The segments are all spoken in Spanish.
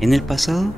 En el pasado,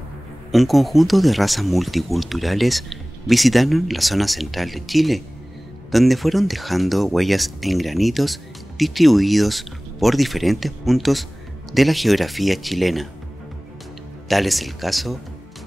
un conjunto de razas multiculturales visitaron la zona central de Chile, donde fueron dejando huellas en granitos distribuidos por diferentes puntos de la geografía chilena. Tal es el caso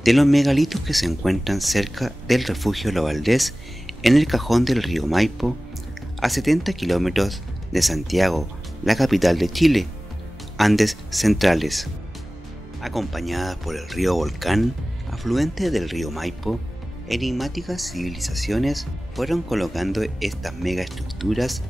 de los megalitos que se encuentran cerca del refugio Lo Valdés en el cajón del río Maipo, a 70 kilómetros de Santiago, la capital de Chile, Andes centrales. Acompañadas por el río Volcán, afluente del río Maipo, enigmáticas civilizaciones fueron colocando estas megaestructuras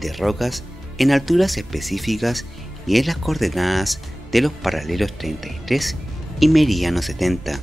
de rocas en alturas específicas y en las coordenadas de los paralelos 33 y meridiano 70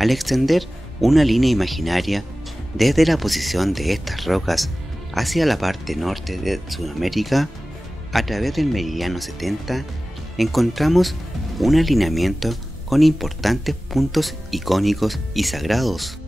al extender una línea imaginaria desde la posición de estas rocas hacia la parte norte de Sudamérica, a través del meridiano 70, encontramos un alineamiento con importantes puntos icónicos y sagrados.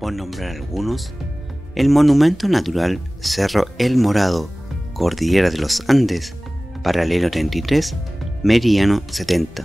Por nombrar algunos, el monumento natural Cerro El Morado, Cordillera de los Andes, paralelo 33, meridiano 70.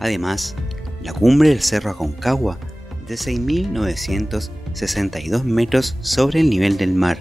Además, la cumbre del Cerro Aconcagua, de 6.962 metros sobre el nivel del mar,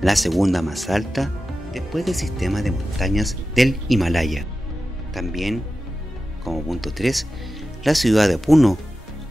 la segunda más alta después del sistema de montañas del Himalaya. También, como punto 3, la ciudad de Puno,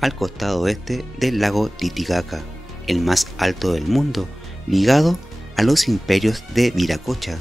al costado oeste del lago Titicaca, el más alto del mundo, ligado a los imperios de Viracocha.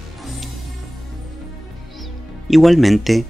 Igualmente,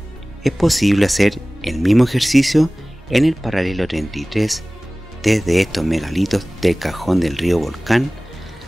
es posible hacer el mismo ejercicio en el paralelo 33 desde estos megalitos del cajón del río Volcán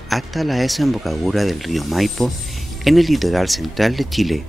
hasta la desembocadura del río Maipo en el litoral central de Chile.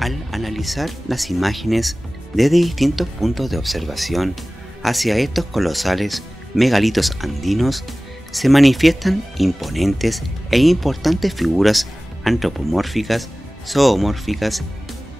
Al analizar las imágenes desde distintos puntos de observación hacia estos colosales megalitos andinos, se manifiestan imponentes e importantes figuras antropomórficas, zoomórficas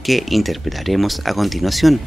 que interpretaremos a continuación.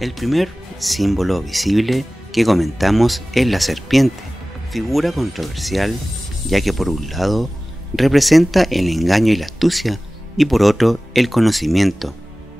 El primer símbolo visible que comentamos es la serpiente, figura controversial ya que por un lado representa el engaño y la astucia y por otro el conocimiento,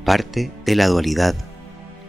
parte de la dualidad.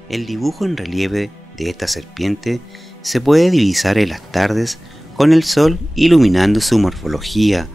El dibujo en relieve de esta serpiente se puede divisar en las tardes con el sol iluminando su morfología,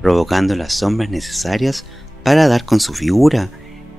provocando las sombras necesarias para dar con su figura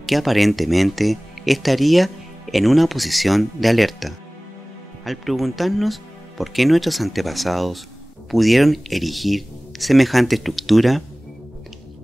que aparentemente estaría en una posición de alerta. Al preguntarnos por qué nuestros antepasados pudieron erigir semejante estructura,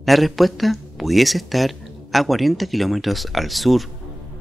la respuesta pudiese estar a 40 kilómetros al sur,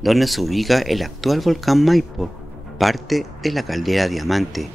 donde se ubica el actual volcán Maipo, parte de la caldera Diamante,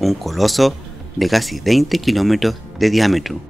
un coloso de casi 20 kilómetros de diámetro.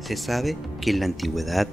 Se sabe que en la antigüedad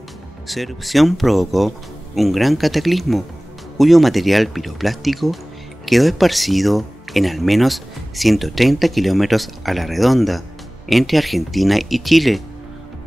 su erupción provocó un gran cataclismo cuyo material piroplástico quedó esparcido en al menos 130 kilómetros a la redonda entre Argentina y Chile,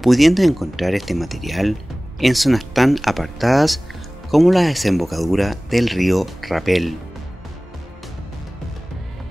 pudiendo encontrar este material en zonas tan apartadas como la desembocadura del río Rapel.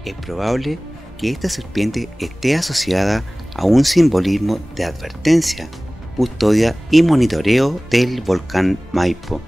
Es probable que esta serpiente esté asociada a un simbolismo de advertencia custodia y monitoreo del volcán Maipo,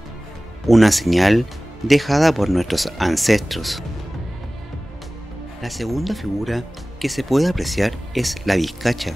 una señal dejada por nuestros ancestros. La segunda figura que se puede apreciar es la vizcacha,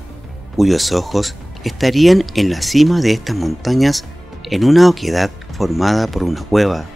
cuyos ojos estarían en la cima de estas montañas en una oquedad formada por una cueva,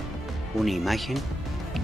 una imagen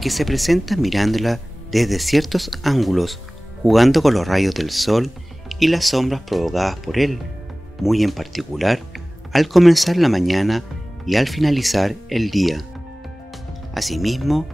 que se presenta mirándola desde ciertos ángulos, jugando con los rayos del sol y las sombras provocadas por él muy en particular al comenzar la mañana y al finalizar el día. Asimismo,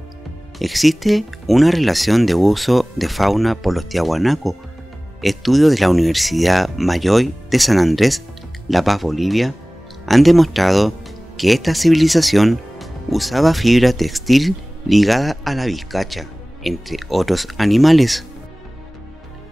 existe una relación de uso de fauna por los tiahuanaco, estudios de la Universidad Mayoy de San Andrés, La Paz, Bolivia, han demostrado que esta civilización usaba fibra textil ligada a la vizcacha, entre otros animales.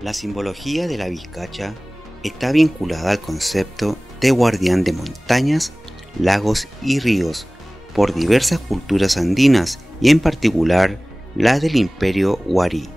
La simbología de la vizcacha está vinculada al concepto de guardián de montañas, lagos y ríos por diversas culturas andinas y en particular la del imperio Wari.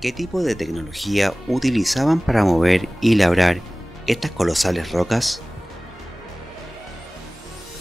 ¿Qué tipo de tecnología utilizaban para mover y labrar estas colosales rocas?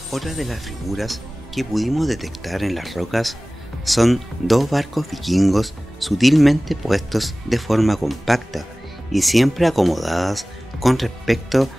Otra de las figuras que pudimos detectar en las rocas son dos barcos vikingos sutilmente puestos de forma compacta y siempre acomodadas con respecto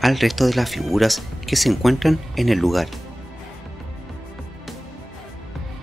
al resto de las figuras que se encuentran en el lugar.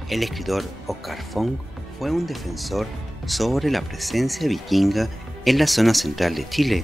El escritor Oscar Fong fue un defensor sobre la presencia vikinga en la zona central de Chile.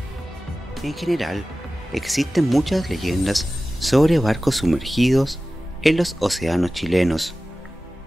En general, existen muchas leyendas sobre barcos sumergidos en los océanos chilenos.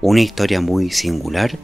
Una historia muy singular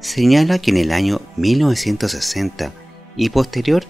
señala que en el año 1960 y posterior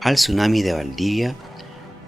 al tsunami de Valdivia,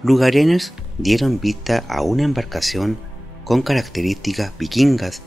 lugareños dieron vista a una embarcación con características vikingas.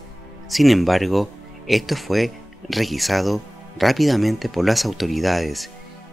Sin embargo, esto fue requisado rápidamente por las autoridades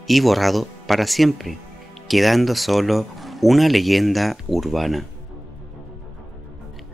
y borrado para siempre, quedando solo una leyenda urbana.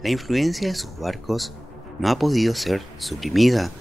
La influencia de sus barcos no ha podido ser suprimida.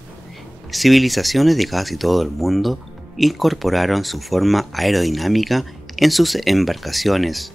Civilizaciones de casi todo el mundo incorporaron su forma aerodinámica en sus embarcaciones.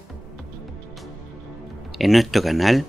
En nuestro canal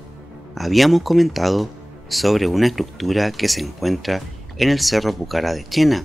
habíamos comentado sobre una estructura que se encuentra en el Cerro Pucará de Chena,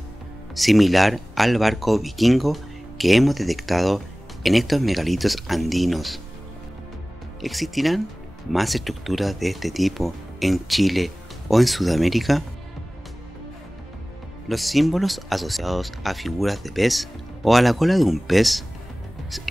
similar al barco vikingo que hemos detectado en estos megalitos andinos. ¿Existirán más estructuras de este tipo en Chile o en Sudamérica? Los símbolos asociados a figuras de pez o a la cola de un pez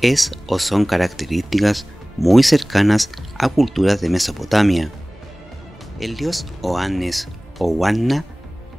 es o son características muy cercanas a culturas de Mesopotamia. El dios Oannes o Wanna,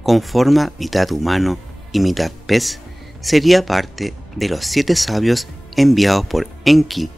con forma mitad humano y mitad pez, sería parte de los siete sabios enviados por Enki.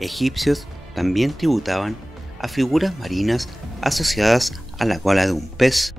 Egipcios también tributaban a figuras marinas asociadas a la cola de un pez.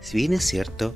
Si bien es cierto,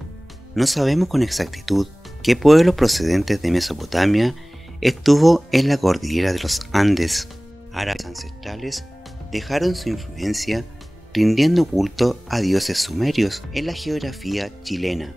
no sabemos con exactitud qué pueblo procedente de Mesopotamia estuvo en la cordillera de los Andes. Árabes ancestrales dejaron su influencia rindiendo culto a dioses sumerios en la geografía chilena.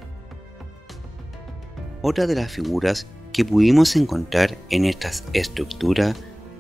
Otra de las figuras que pudimos encontrar en esta estructura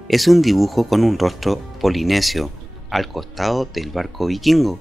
es un dibujo con un rostro polinesio al costado del barco vikingo.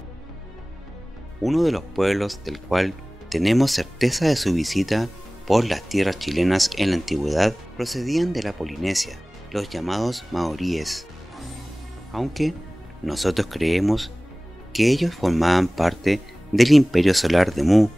Uno de los pueblos del cual tenemos certeza de su visita por las tierras chilenas en la antigüedad procedían de la Polinesia, los llamados maoríes. Aunque nosotros creemos que ellos formaban parte del imperio solar de Mu,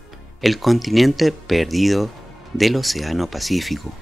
el continente perdido del Océano Pacífico.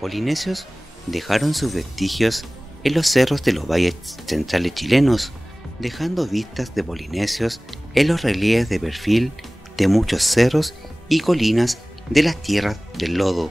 Polinesios dejaron sus vestigios en los cerros de los valles centrales chilenos, dejando vistas de polinesios en los relieves de perfil de muchos cerros y colinas de las tierras del lodo.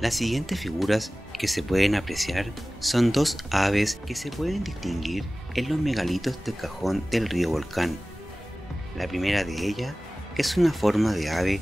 Las siguientes figuras que se pueden apreciar son dos aves que se pueden distinguir en los megalitos del cajón del río Volcán. La primera de ellas es una forma de ave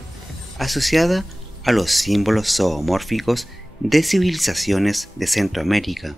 asociada a los símbolos zoomórficos de civilizaciones de Centroamérica,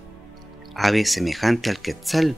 ave semejante al quetzal,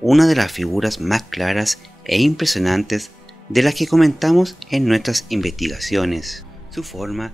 una de las figuras más claras e impresionantes de las que comentamos en nuestras investigaciones. Su forma,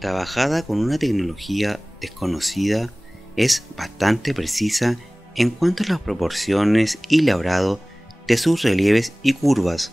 trabajada con una tecnología desconocida, es bastante precisa en cuanto a las proporciones y labrado de sus relieves y curvas.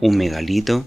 Un megalito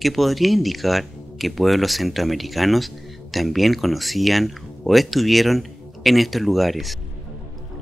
que podría indicar que pueblos centroamericanos también conocían o estuvieron en estos lugares.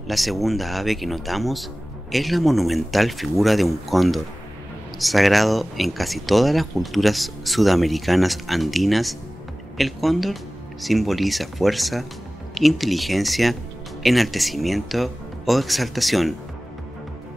La segunda ave que notamos es la monumental figura de un cóndor, sagrado en casi todas las culturas sudamericanas andinas. El cóndor simboliza fuerza, inteligencia, enaltecimiento o exaltación.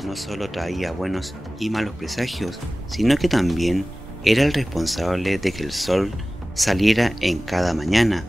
No solo traía buenos y malos presagios, sino que también era el responsable de que el sol saliera en cada mañana,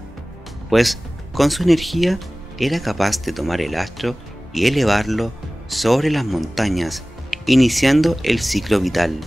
pues con su energía era capaz de tomar el astro y elevarlo sobre las montañas, iniciando el ciclo vital.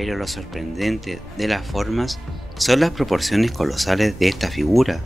Pero lo sorprendente de las formas son las proporciones colosales de esta figura,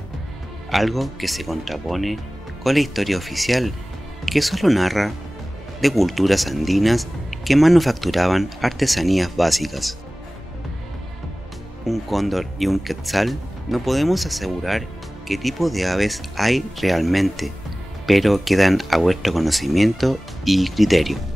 algo que se contrapone con la historia oficial, que solo narra de culturas andinas que manufacturaban artesanías básicas. Un cóndor y un quetzal no podemos asegurar qué tipo de aves hay realmente, pero quedan a vuestro conocimiento y criterio.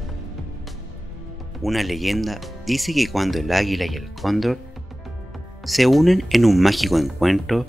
Una leyenda dice que cuando el águila y el cóndor se unen en un mágico encuentro,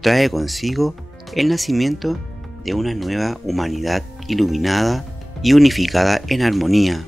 trae consigo el nacimiento de una nueva humanidad iluminada y unificada en armonía.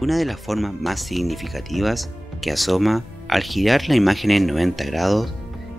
Una de las formas más significativas que asoma al girar la imagen en 90 grados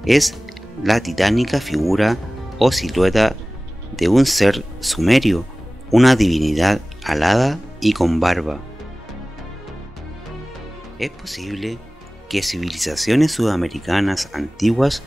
es la titánica figura o silueta de un ser sumerio, una divinidad alada y con barba. Es posible que civilizaciones sudamericanas antiguas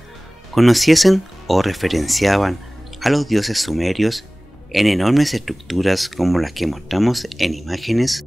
conociesen o referenciaban a los dioses sumerios en enormes estructuras como las que mostramos en imágenes.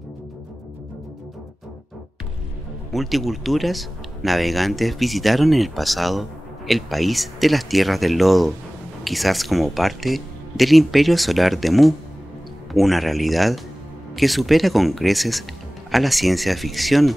Multiculturas navegantes visitaron en el pasado el país de las tierras del lodo, quizás como parte del imperio solar de Mu, una realidad que supera con creces a la ciencia ficción,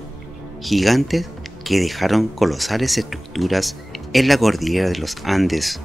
gigantes que dejaron colosales estructuras en la cordillera de los Andes,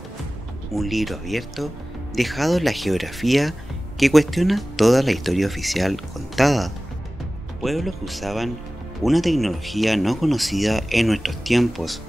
un libro abierto dejado en la geografía que cuestiona toda la historia oficial contada. Pueblos que usaban una tecnología no conocida en nuestros tiempos,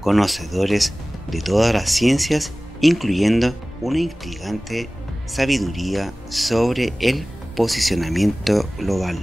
conocedores de todas las ciencias, incluyendo una intrigante sabiduría sobre el posicionamiento global.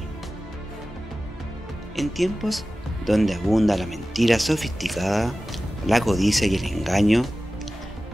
En tiempos donde abunda la mentira sofisticada, la codicia y el engaño,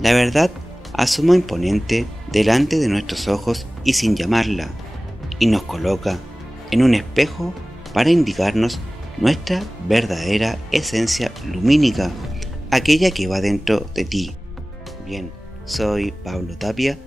la verdad asoma imponente delante de nuestros ojos y sin llamarla, y nos coloca en un espejo para indicarnos nuestra verdadera esencia lumínica, aquella que va dentro de ti. Bien, soy Pablo Tapia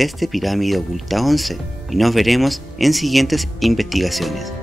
desde Pirámide Oculta 11 y nos veremos en siguientes investigaciones.